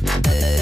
Uh,